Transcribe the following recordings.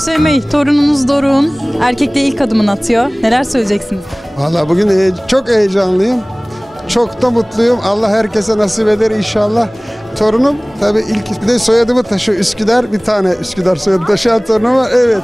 Hüseyin Bey, torununuz Doruk'un erkekliğe ilk adımını atıyor. Neler söyleyeceksiniz? Valla bugün he- çok heyecanlıyım. Çok da mutluyum. Allah herkese nasip eder inşallah. Torunum tabii ilk bir de soyadımı taşıyor. Üsküdar bir tane Üsküdar soyadı taşıyan torunum var. Evet.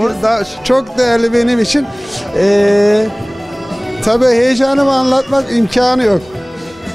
O da çok değerli benim için. Ee, tabii heyecanımı anlatmak imkanı yok.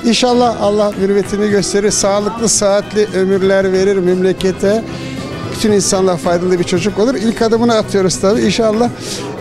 İnşallah Allah mürüvvetini gösterir. Sağlıklı, saatli ömürler verir memlekete. Bütün insanlığa faydalı bir çocuk olur. İlk adımını atıyoruz tabii. İnşallah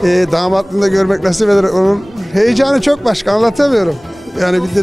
e, damatlığını da görmek nasip eder. Onun heyecanı çok başka. Anlatamıyorum. Yani bir de.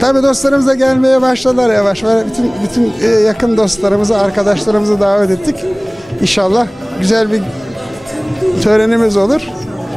Tabii dostlarımız da gelmeye başladılar yavaş yavaş. Bütün bütün e, yakın dostlarımızı, arkadaşlarımızı davet ettik. İnşallah güzel bir törenimiz olur.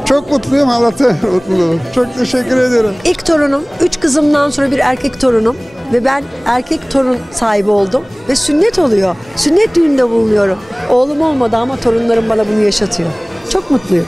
Çok mutluyum anlatamıyorum mutluluğumu. Çok teşekkür ediyorum. İlk torunum, üç kızımdan sonra bir erkek torunum ve ben erkek torun sahibi oldum ve sünnet oluyor. Sünnet düğünde bulunuyorum. Oğlum olmadı ama torunlarım bana bunu yaşatıyor. Çok mutluyum.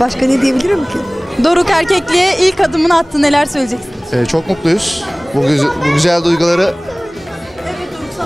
Başka ne diyebilirim ki? Doruk erkekliğe ilk adımını attı. Neler söyleyeceksiniz? Ee, çok mutluyuz. Bu, bu güzel duyguları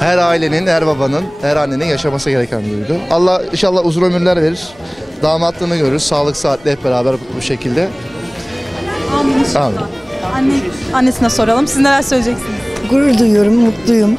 her ailenin, her babanın, her annenin yaşaması gereken bir duygu. Allah inşallah uzun ömürler verir. Damatlığını görürüz. Sağlık saatle hep beraber bu şekilde. Amin. Amin. Anne, annesine soralım. Siz neler söyleyeceksiniz? Gurur duyuyorum, mutluyum.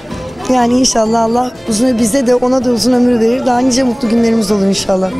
Yani inşallah Allah uzun bize de ona da uzun ömür verir. Daha nice mutlu günlerimiz olur inşallah.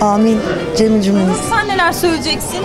Amin. Cemil cümlemiz. Sen neler söyleyeceksin?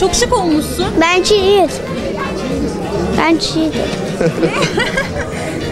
Çok şık olmuşsun. Ben çiğit. Ben çiğit.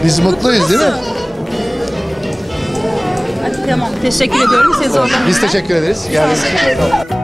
Biz mutluyuz değil mi? Hadi, tamam. Teşekkür ediyorum. Sizi zorlamayacağım. Biz teşekkür ederiz. Geldiğiniz için.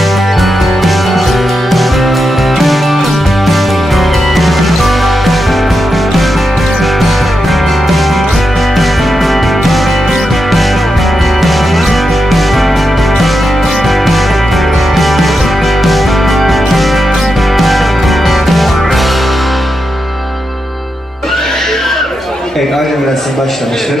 Başlamıştır.